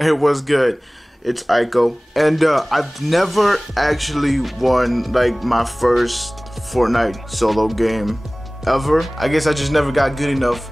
It was good. It's Aiko. And uh, I've never actually won like my first Fortnite solo game ever. I guess I just never got good enough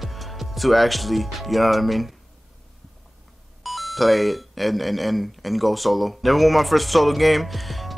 to actually, you know what I mean? Play it and, and, and, and go solo. Never won my first solo game.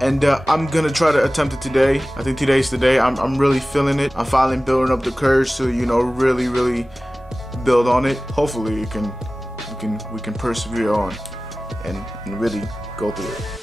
And uh, I'm gonna try to attempt it today. I think today's the day. I'm, I'm really feeling it. I'm finally building up the courage to, you know, really, really build on it. Hopefully, it can, can, we can persevere on and, and really go through it.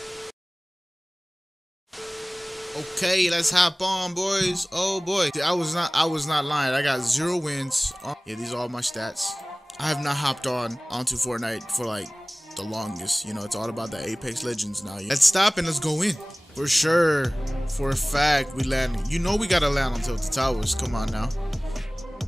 Okay, let's hop on, boys. Oh boy, I was not I was not lying. I got zero wins. Oh, yeah, these are all my stats. I have not hopped on onto Fortnite for like the longest. You know, it's all about the Apex Legends now. Let's stop and let's go in. For sure, for a fact, we land. You know we gotta land on Tilted Towers. Come on now.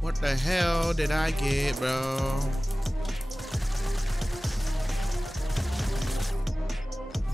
What the hell did I get, bro?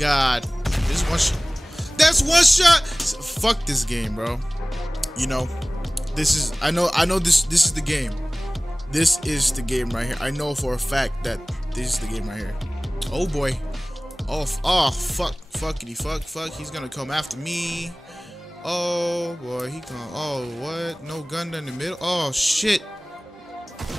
God, this one shot. That's one shot. Fuck this game, bro. You know, this is. I know. I know this. This is the game. This is the game right here. I know for a fact that this is the game right here. Oh boy. Oh. Oh fuck. Fuckity fuck. Fuck. He's gonna come after me. Oh boy. He gonna. Oh what? No gun in the middle. Oh shit.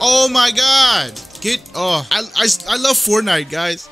Oh my god. Get oh I, I, I love Fortnite guys.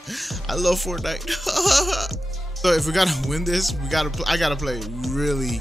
I love Fortnite. so if we gotta win this, we gotta I gotta play really,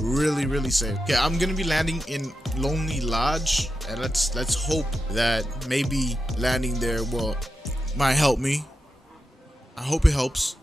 really, really safe. Okay, I'm gonna be landing in Lonely Lodge, and let's let's hope that maybe landing there will might help me. I hope it helps.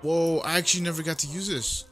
Whoa, I actually never got to use this.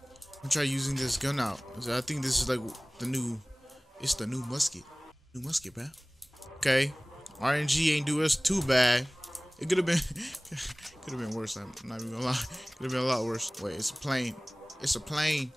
I'm try using this gun out. So I think this is like the new, it's the new musket. New musket, bro. Okay, RNG ain't do us too bad. It could have been could have been worse. I'm not even gonna lie. Could have been a lot worse. Wait, it's a plane. It's a plane.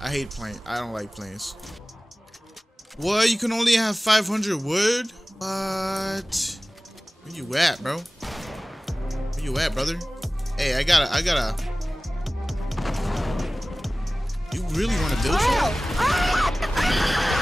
I hate planes. I don't like planes. What? You can only have 500 wood? What? Where you at, bro? Where you at, brother? Hey, I gotta, I gotta. You really want to build something?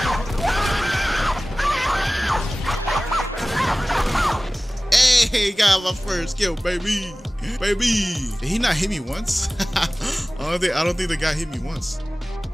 Hey, got my first kill, baby. Baby. Did he not hit me once? I don't think I don't think the guy hit me once.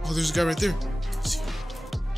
Oh, there's a guy right there.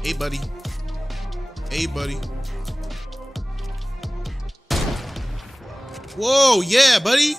Hey, buddy. Hey, buddy. Whoa, yeah, buddy.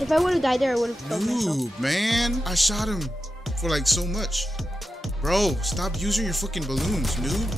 If I would have died there, I would have killed myself. Man. I shot him for like so much. Bro, stop using your fucking balloons, dude.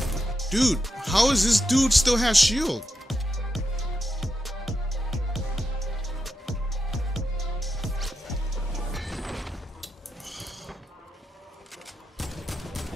Dude, how is this dude still has shield?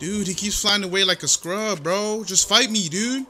Dude, he keeps flying away like a scrub, bro. Just fight me, dude.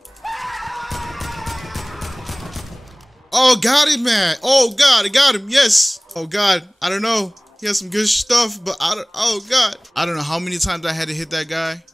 Oh, got him, man. Oh, God, I got him. Yes. Oh, God. I don't know. He has some good stuff, but I don't. Oh, God. I don't know how many times I had to hit that guy.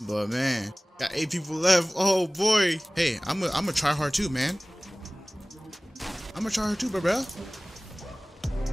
But, man. Got eight people left. Oh, boy. Hey, I'm a, I'm a try hard too, man. I'm a try hard too, bro, bro.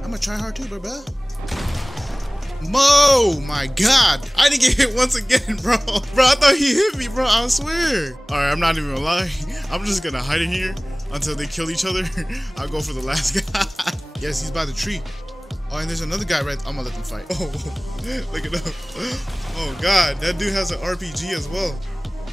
I'm a try hard too, bro, bro. Mo, my God. I didn't get hit once again, bro. Bro, I thought he hit me, bro. I swear. All right, I'm not even gonna. I'm just gonna hide in here until they kill each other. I'll go for the last guy. yes, he's by the tree. Oh, and there's another guy right. I'm gonna let them fight. Oh, look at him. Oh God, that dude has an RPG as well.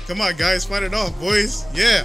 Come on, guys, fight it off, boys. Yeah.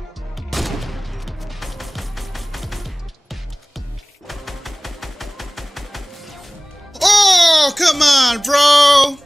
Oh, come on, bro.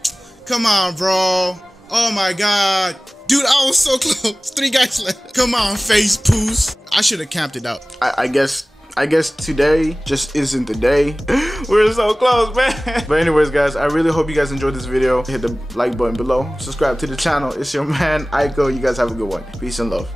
Come on, bro. Oh my God. Dude, I was so close. Three guys left. Come on, face poos. I should have camped it out. I, I guess I guess today just isn't the day. We're so close, man. but anyways, guys, I really hope you guys enjoyed this video. Hit the like button below. Subscribe to the channel. It's your man, Aiko. You guys have a good one. Peace and love.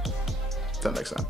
Till next time.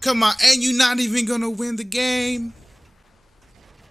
Come on, and you're not even gonna win the game?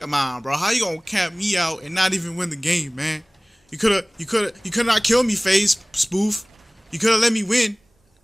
Come on, bro. How you gonna cap me out and not even win the game, man? You could've, you could've, you could not kill me, Phase Spoof. You could've let me win.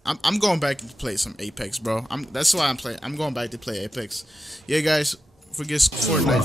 I'm, I'm going back to play some Apex, bro. I'm, that's why I'm playing. I'm going back to play Apex. Yeah, guys. Forget Fortnite.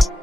Fortnite.